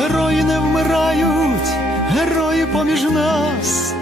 герої не вмирають, герої поміж нас.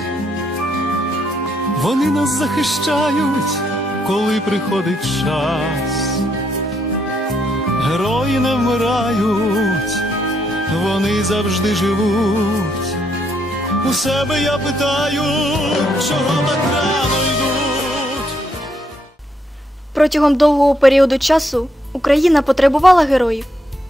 Вони нас захищають, коли приходить час. Герої не вмирають, вони завжди живуть. У себе я питаю, чого так рано йдуть. Протягом довгого періоду часу Україна потребувала героїв.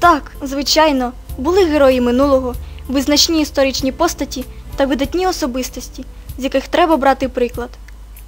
Так, звичайно, були герої минулого, визначні історичні постаті та видатні особистості, з яких треба брати приклад.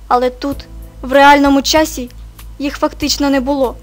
Але тут, в реальному часі, їх фактично не було.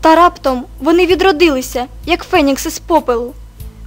Та раптом вони відродилися, як фенікси з попелу.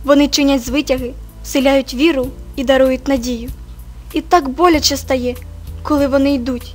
Вони чинять звитяги, вселяють віру і дарують надію. І так боляче стає, коли вони йдуть.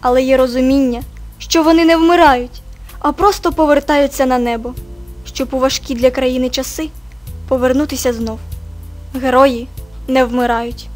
Але є розуміння, що вони не вмирають, а просто повертаються на небо, щоб у важкі для країни часи повернутися знов. Герої не вмирають.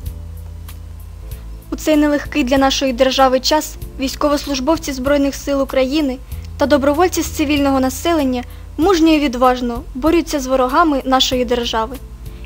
У цей нелегкий для нашої держави час військовослужбовці Збройних сил України та добровольці з цивільного населення мужньо і відважно борються з ворогами нашої держави.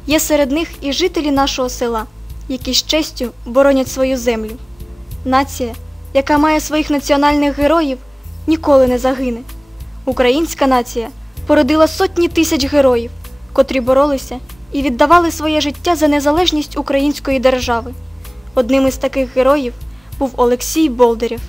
Є серед них і жителі нашого села, які з честю боронять свою землю. Нація, яка має своїх національних героїв, ніколи не загине. Українська нація породила сотні тисяч героїв, котрі боролися і віддавали своє життя за незалежність української держави. Одним із таких героїв був Олексій Болдирєв.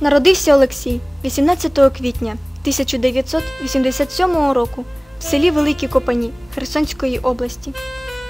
Народився Олексій 18 квітня 1987 року в селі Великі Копані Херсонської області.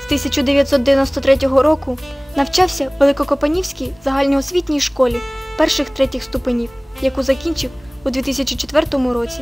З 1993 року навчався в Великокопанівській загальноосвітній школі перших третіх ступенів, яку закінчив у 2004 році.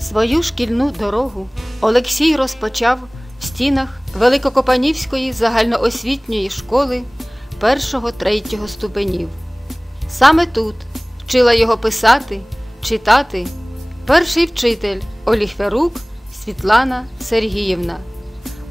Свою шкільну дорогу Олексій розпочав в стінах Великокопанівської загальноосвітньої школи першого-третього ступенів. Саме тут вчила його писати, читати перший вчитель Оліферук Світлана Сергіївна.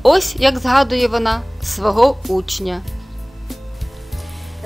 Ось як згадує вона свого учня.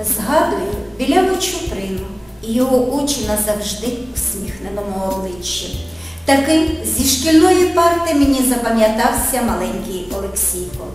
Згадую біляву Чуприну і його очі назавжди усміхненому обличчі. Таким зі шкільної парти мені запам'ятався маленький Олексійко.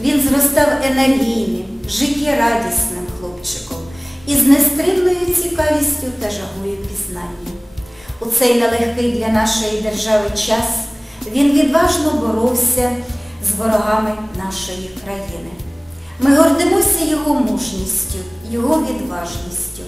Він зростав енергійним, життєрадісним хлопчиком із нестримною цікавістю та жагою пізнання. У цей нелегкий для нашої держави час він відважно боровся з ворогами нашої країни. Ми гордимося його мужністю, його відважністю.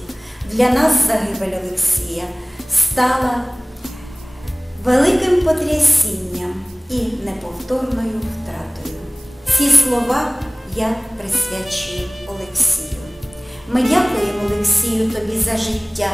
Для нас загибель Олексія стала великим потрясінням і неповторною втратою. Ці слова я присвячую Олексію. Ми дякуємо Олексію тобі за життя.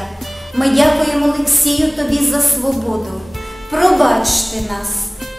Ми дякуємо Олексію тобі за свободу. Пробачте нас,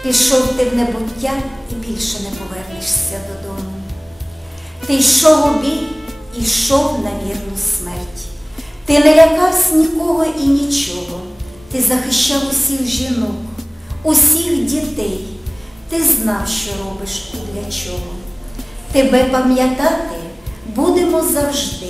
пішов ти в небуття і більше не повернешся додому. Ти йшов у бій і йшов на вірну смерть. Ти не лякався нікого і нічого. Ти захищав усіх жінок, усіх дітей. Ти знав, що робиш і для чого. Тебе пам'ятати будемо завжди.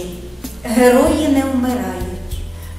Герої не вмирають,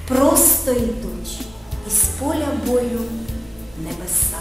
просто йдуть із поля бою небеса.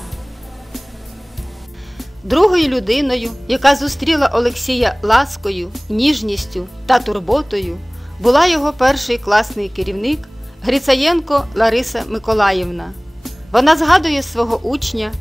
Другою людиною, яка зустріла Олексія ласкою, ніжністю та турботою, була його перший класний керівник Грицаєнко Лариса Миколаївна. Вона згадує свого учня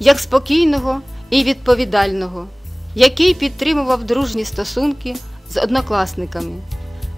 як спокійного і відповідального, який підтримував дружні стосунки з однокласниками.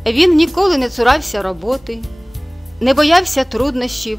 Він ніколи не цурався роботи, не боявся труднощів,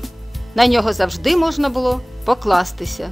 на нього завжди можна було покластися.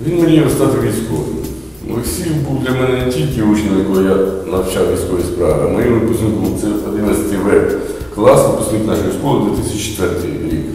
Він мріяв стати військовим. Олексій був для мене не тільки учнем, якого я навчав військовій справи, а моїм випускником це 11 В клас, випускник нашої школи 2004 рік.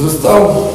Застав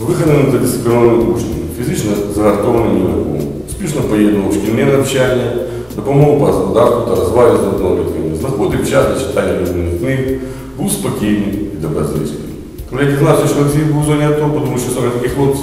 вихованим та дисциплінованим учнем, фізично загартованим юнаком, успішно поєднував шкільне навчання, допомогу по господарству та розваги з однолітками, знаходив час для читання різних книг, був спокійним і доброзичливим. Коли я дізнався, що Олексій був в подумав, що саме такі хлопці,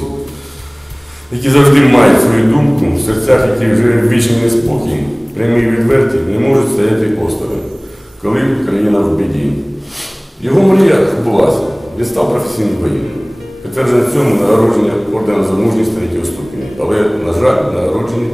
які завжди мають свою думку, в серцях, які вже вічний неспокій, прямі і відверті, не можуть стояти осторонь, коли країна в біді. Його мрія збулася, він став професійним воїном. Підтвердження цьому нагородження ордена за мужність третього ступеня, але, на жаль, нагороджені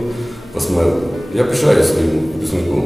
посмертно. Я пишаю своїм випускником.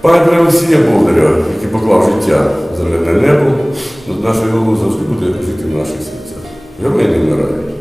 Пам'ять Олексія Болдаря, який поклав життя за мирне небо, над нашою головою завжди буде жити в наших серцях. Герої не вмирають.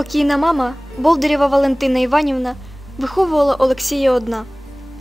Покійна мама Болдирєва Валентина Іванівна виховувала Олексія одна.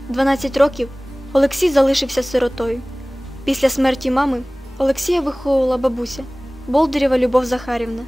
12 років Олексій залишився сиротою. Після смерті мами Олексія виховувала бабуся Болдирєва Любов Захарівна.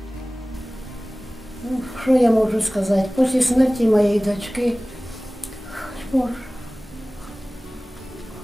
Ну, що я можу сказати? Після смерті моєї дочки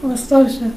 остався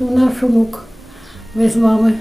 наш онук без мами.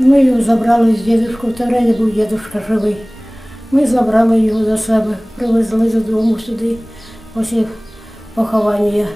Ми його забрали з дідушкою, тоді був дідушка живий. Ми забрали його до себе, привезли додому сюди після поховання.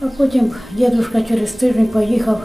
А потім дідушка через тиждень поїхав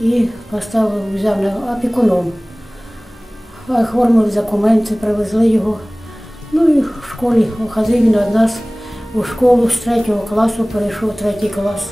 і поставив, взяв на опікуном. Оформили документи, привезли його. Ну і в школі ходив він від нас у школу з третього класу, перейшов третій клас,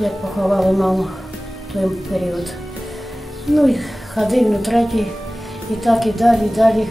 як поховали маму в той період. Ну і ходив у третій, і так і далі, і далі.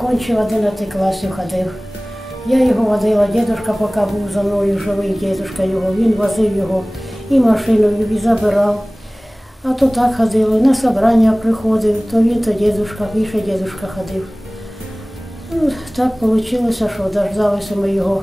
Кончив 11 класів ходив. Я його водила, дідушка поки був за мною живий, дідушка його, він возив його і машиною, і забирав. А то так ходили, на собрання приходив, то він, то дідушка, більше дідушка ходив. Ну, так вийшло, що дождалися ми його.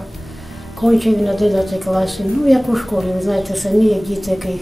Кончив він 11 класі. Ну, як у школі, ви знаєте, самі, як діти, який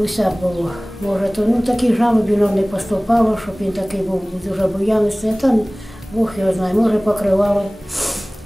усяк було. Може, то ну, такі жалоби нам не поступало, щоб він такий був дуже буянистий, а там Бог його знає, може покривали.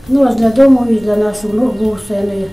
Ну, а для дому і для нас внук був не.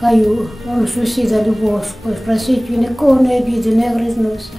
Хай он сусіда любого спросить, він нікого не обіди, не гризнувся.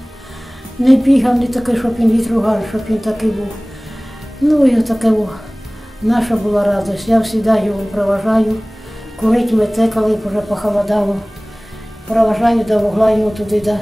Не бігав, не такий, щоб він відругав, щоб він такий був. Ну і таке наша була радість. Я завжди його проважаю. Курить мете, коли вже похолодало. Проважаю до вугла його туди. Да.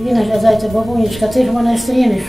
Він оглядається, бабунечка, ти ж мене стрінеш?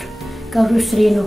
Кажу, стріну.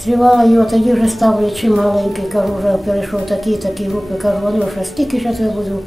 Стрівала його, тоді вже ставлять чи маленький, кажу, вже перейшов такі, такі групи, кажу, Альоша, скільки ж я буду?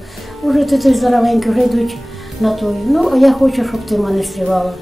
Уже ти ти здоровенький, вже йдуть на той. Ну, а я хочу, щоб ти мене стрівала.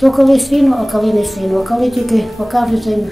То коли стріну, а коли не стріну. А коли тільки покажете, їм,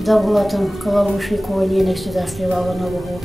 да була там калавуші коні, не сюди стрівала на вугу.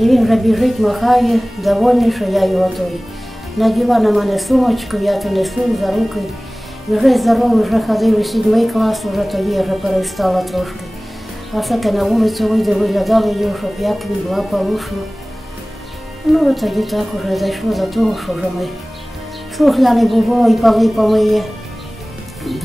І він вже біжить, махає, довольний, що я його той. Наділа на мене сумочку, я то несу за руки. Вже здоровий, вже ходив у сідьмий клас, вже тоді вже перестала трошки. А всяке на вулицю вийде, виглядали його, щоб як він благополучно. Ну, от тоді так уже зайшло до того, що вже ми слухляний було і поли помиє.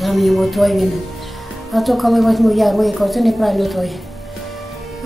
Дам йому той він. А то коли візьму я кажу, це неправильно той.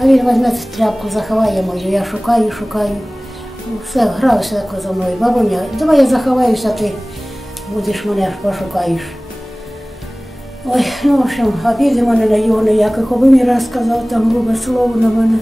А він візьме тряпку, заховає мою, я шукаю, шукаю. Все, грався тако за мною. Бабуня, давай я заховаюся, ти будеш мене пошукаєш. Ой, ну, в общем, обіди мене на його ніяких, аби мені раз сказав там грубе слово на мене,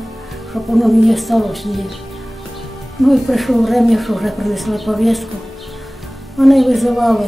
щоб воно мені сталося ні. Ну і прийшло время, що вже принесли повістку. Вони визивали,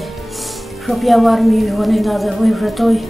щоб я в армію його не треба, ви вже той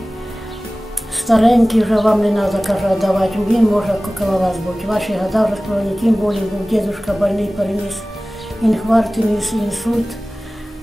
старенький, вже вам не треба, каже, давати. Він може коло вас бути. Ваші года вже скоро тим більше був дідусь больний, переніс інс- інсульт.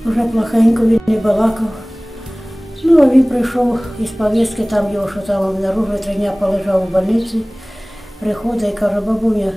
Вже плохенько він не балакав. Ну, а він прийшов із повістки, там його що там обнаружили, три дня полежав у больниці. Приходить і каже, бабуня,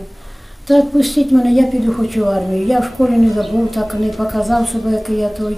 та відпустіть мене, я піду хочу в армію. Я в школі не забув, так не показав себе, який я той.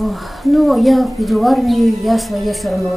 О, ну, я піду в армію, я своє все одно.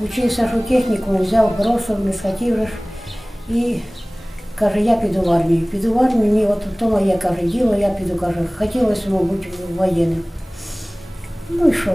Учився, що техніку взяв, бросив, не схотів ж. І каже, я піду в армію. Піду в армію, ні, от то моє каже, діло, я піду, каже, хотілося, мабуть, воєнним. Ну і що?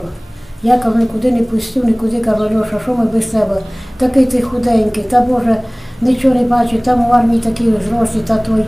Я кажу, нікуди не пустю, нікуди кажу, Льоша, що ми без себе? Такий ти худенький, та Боже, нічого не бачу, там в армії такі зрослі, та той.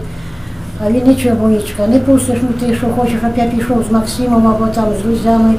А він нічого, боїчка, не пустиш, ну ти що хочеш, щоб я пішов з Максимом або там з друзями,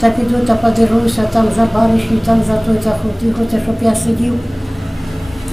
та піду та подивлюся, там за баришні, там за той, та ти хочеш, щоб я сидів.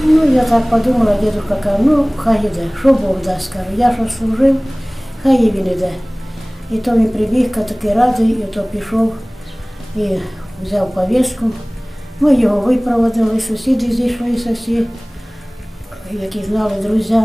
Ну, я так подумала, дідусь каже, ну, хай іде, що Бог дасть, кажу, я що служив, хай і він іде. І то він прибіг, такий радий, і то пішов і взяв повістку. Ми його випроводили, сусіди зійшлися всі, які знали друзі,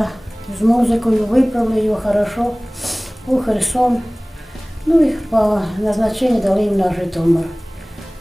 з музикою, виправили його хорошо у Херсон. Ну і по назначенню дали їм на Житомир.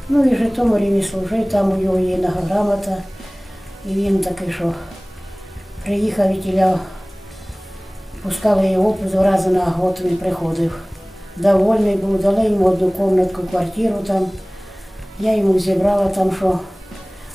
Ну і в Житомирі він і служив, там у нього є грамота. І він такий, що приїхав і тіля, пускали його два рази на год він приходив. Довольний був, дали йому одну комнатку, квартиру там. Я йому зібрала там, що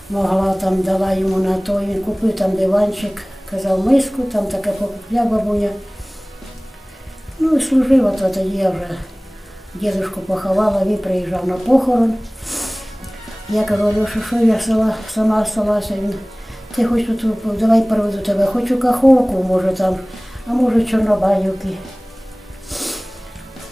могла, там дала йому на то. Він купив там диванчик, казав миску, там таке покупля бабуня. Ну і служив, то тоді я вже дідушку поховала, він приїжджав на похорон. Я кажу, Алеша, що я сама, сама осталася? Він, ти хоч тут, давай проведу тебе, хочу каховку, може там, а може чорнобаївки.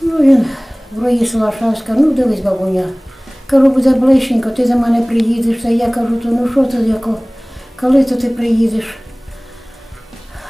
Ну він в рої Салашавська, ну дивись, бабуня. Кажу, буде ближченько, ти до мене приїдеш. Та я кажу, то ну що ти яко, коли то ти приїдеш?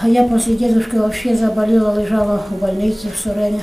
А я після дідушки взагалі заболіла, лежала у больниці в Сурені.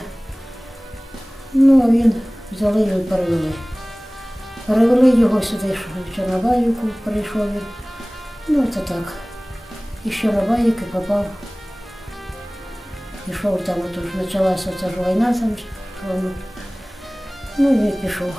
Ну, він взяли його і перевели. Перевели його сюди, ж в Чорнобаївку прийшов він. Ну, це так. І з Чорнобаївки попав. Пішов там, от почалася ця ж війна там. що, ну. І пішов.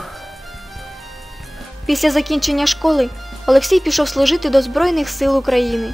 Після закінчення школи Олексій пішов служити до Збройних сил України.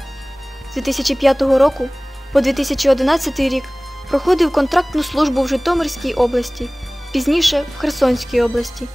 З 2005 року по 2011 рік проходив контрактну службу в Житомирській області, пізніше в Херсонській області.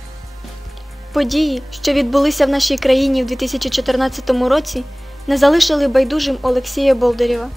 Події, що відбулися в нашій країні в 2014 році, не залишили байдужим Олексія Болдирєва.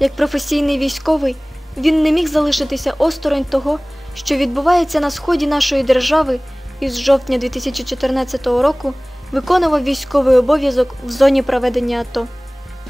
Як професійний військовий, він не міг залишитися осторонь того, що відбувається на сході нашої держави і з жовтня 2014 року виконував військовий обов'язок в зоні проведення АТО.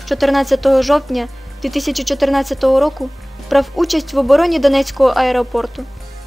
14 жовтня 2014 року брав участь в обороні Донецького аеропорту.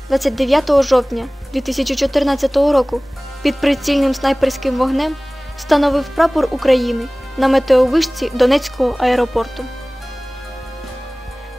29 жовтня 2014 року під прицільним снайперським вогнем встановив прапор України на метеовишці Донецького аеропорту.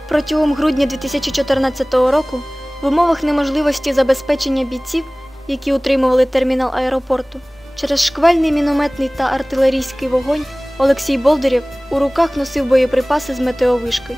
Протягом грудня 2014 року в умовах неможливості забезпечення бійців, які утримували термінал аеропорту, через шквальний мінометний та артилерійський вогонь Олексій Болдирєв у руках носив боєприпаси з метеовишки.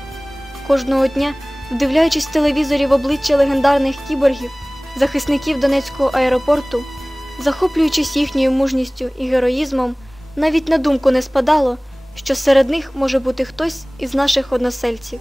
Кожного дня, вдивляючись в телевізорі в обличчя легендарних кіборгів, захисників Донецького аеропорту, захоплюючись їхньою мужністю і героїзмом, навіть на думку не спадало, що серед них може бути хтось із наших односельців.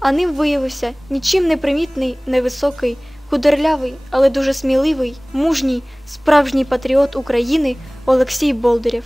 А ним виявився нічим не примітний, невисокий, худорлявий, але дуже сміливий, мужній, справжній патріот України Олексій Болдирєв.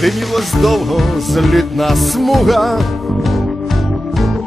Димілось довго злітна смуга,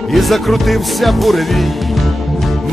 і закрутився буревій.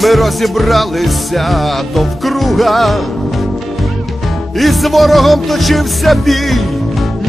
Ми розібралися довкруга, і з ворогом точився бій,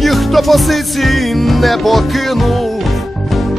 ніхто позицій не покинув,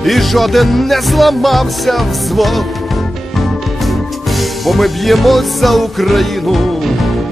і жоден не зламався взвод. Бо ми б'ємось за Україну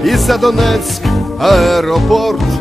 і за Донецьк аеропорт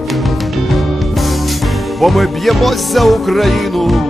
бо ми б'ємось за Україну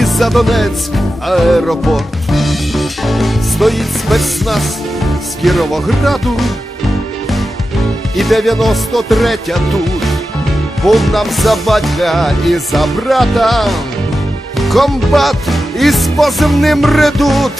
і за Донецьк аеропорт. Стоїть спецназ з Кіровограду і 93-я тут, був нам за батька і за брата, комбат із позивним редут,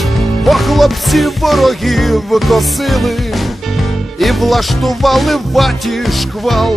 бо хлопці ворогів косили і влаштували ваті шквал.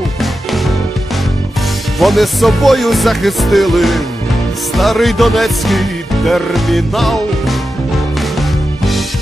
Вони собою захистили старий донецький термінал.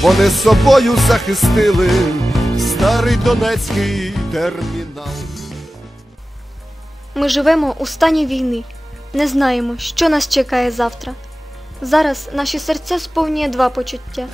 Вони собою захистили старий донецький термінал. Ми живемо у стані війни, не знаємо, що нас чекає завтра. Зараз наші серця сповнює два почуття: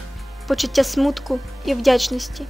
почуття смутку і вдячності,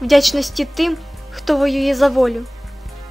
вдячності тим, хто воює за волю.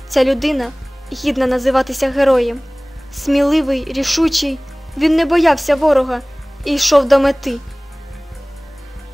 Ця людина гідна називатися героєм. Сміливий, рішучий, він не боявся ворога і йшов до мети.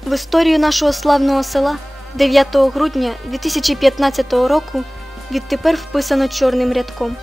В історію нашого славного села 9 грудня 2015 року відтепер вписано чорним рядком.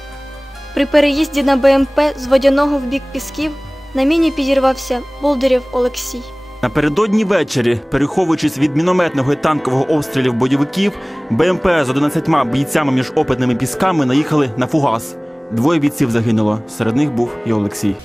При переїзді на БМП з водяного в бік Пісків на міні підірвався Болдирєв Олексій. Напередодні ввечері, переховуючись від мінометного і танкового обстрілів бойовиків, БМП з 11 бійцями між опитними пісками наїхали на фугас. Двоє бійців загинуло. Серед них був і Олексій.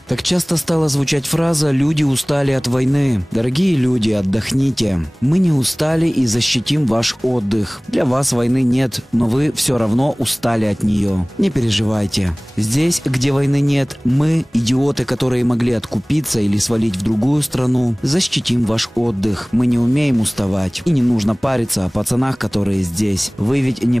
Так часто стала звучать фраза «Люди устали от войны». Дорогие люди, отдохните. Мы не устали и защитим ваш отдых. Для вас войны нет, но вы все равно устали от нее. Не переживайте. Здесь, где войны нет, мы, идиоты, которые могли откупиться или свалить в другую страну, защитим ваш отдых. Мы не умеем уставать. И не нужно париться о пацанах, которые здесь. Вы ведь не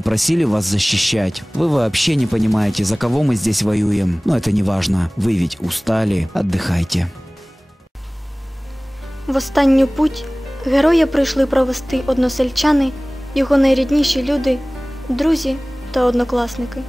просили вас защищать. Вы вообще не понимаете, за кого мы здесь воюем. Но это не важно. Вы ведь устали. Отдыхайте. В останню путь героя прийшли провести односельчани, його найрідніші люди, друзі та однокласники.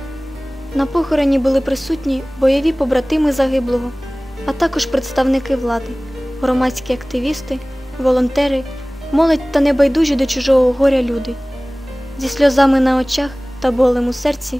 На похороні були присутні бойові побратими загиблого, а також представники влади, громадські активісти, волонтери, молодь та небайдужі до чужого горя люди. Зі сльозами на очах та болем у серці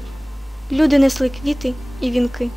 люди несли квіти і вінки.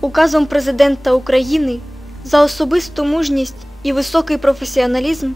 Указом президента України за особисту мужність і високий професіоналізм,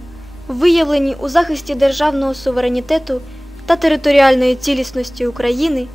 виявлені у захисті державного суверенітету та територіальної цілісності України,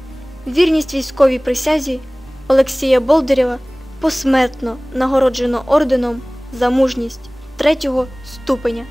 вірність військовій присязі Олексія Болдирєва посмертно нагороджено орденом за мужність третього ступеня.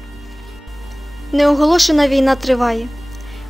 Неоголошена війна триває.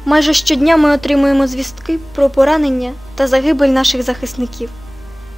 Майже щодня ми отримуємо звістки про поранення та загибель наших захисників.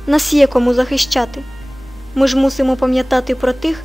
Нас є кому захищати. Ми ж мусимо пам'ятати про тих,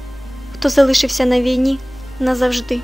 хто залишився на війні назавжди.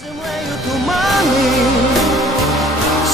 Землею тумани,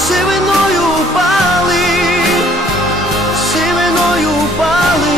сивиною упали, сивиною упали,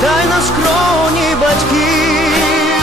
та й на скроні батьків.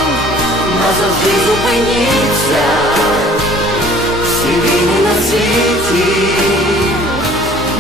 Назавжди зупиніться, всі війни на світі,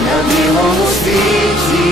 на білому світі,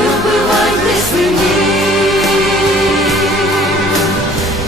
не вбивайте синів.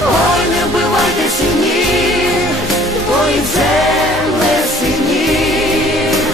Ой, не вбивайте синів, твої земле синів.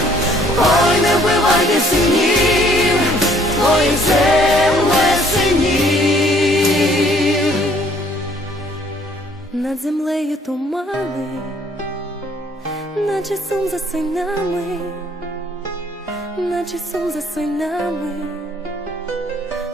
Ой, не вбивайте синів, твої земле синів. Над землею тумани, наче сум за синами, наче сум за синами,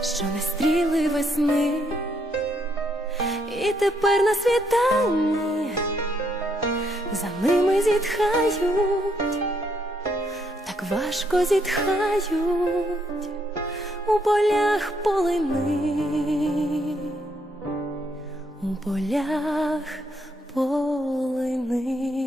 що не стріли весни. І тепер на світанні за ними зітхають, так важко зітхають у полях полини, у полях полини.